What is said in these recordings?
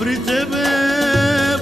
при Тебе,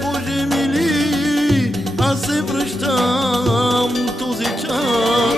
Боже мили, аз се връщам този час.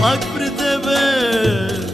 Пак при Тебе,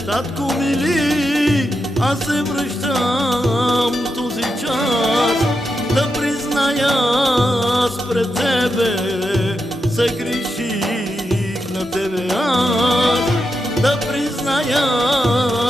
татко мили, аз се връщам този час. Да призная аз пред Тебе, се греших на Тебе аз. Да призная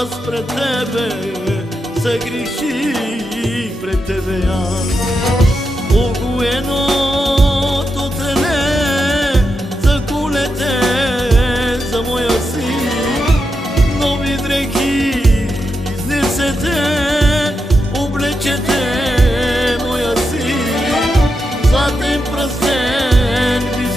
аз пред Тебе, се греших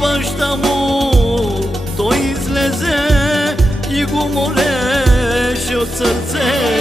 баща му той излезе и го молеше от сърце.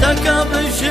Така беше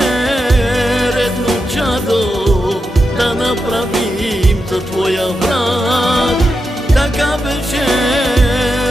редно чадо да направим за твоя брат. Така беше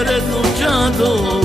редно чадо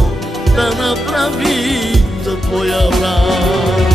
да направим за твоя брат